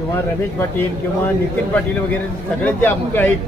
किंवा रमेश पाटील किंवा नितीन पाटील वगैरे सगळे जे अमुक आहेत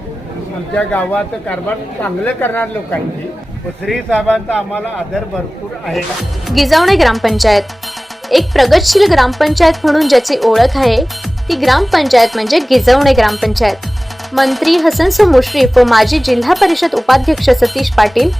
आमच्या गावात कारभार चांगलं करणार लोकांची. श्री साहेबांचा आम्हाला आदर भरपूर आहे. गिजावणे ग्रामपंचायत. एक प्रगतशील ग्रामपंचायत म्हणून ज्याची ओळख आहे ती ग्रामपंचायत म्हणजे गिजवणे ग्रामपंचायत. मंत्री हसनसो मुश्रीफ व माजी जिल्हा परिषद उपाध्यक्ष सतीश पाटील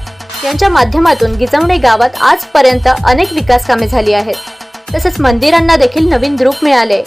यांच्या माध्यमातून गिजवणे गावात आजपर्यंत अनेक विकास कामे झाली आहेत. तसेच मंदिरांना देखील नवीन रूप मिळाले.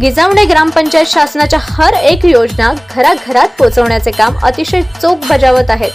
गिजावणे ग्रामपंचायत शासनाच्या हर एक योजना घराघरात पोहोचवण्याचे काम अतिशय चोख बजावत आहेत.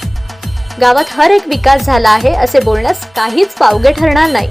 गावात हर एक विकास झाला आहे असे बोलण्यास काहीच पावगे ठरणार नाही.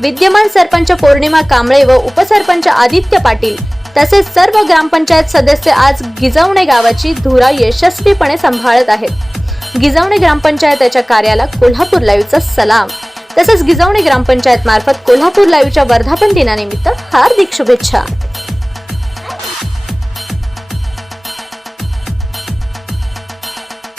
विद्यमान सरपंच पौर्णिमा कांबळे व उपसरपंच आदित्य पाटील तसेच सर्व ग्रामपंचायत सदस्य आज गिजावणे गावाची धुरा यशस्वीपणे सांभाळत आहेत. गिजावणे ग्रामपंचायताच्या कार्याला कोल्हापूर लाईव्हचा सलाम. तसेच गिजावणे ग्रामपंचायत मार्फत कोल्हापूर लाईव्हच्या वर्धापन दिनानिमित्त हार्दिक शुभेच्छा.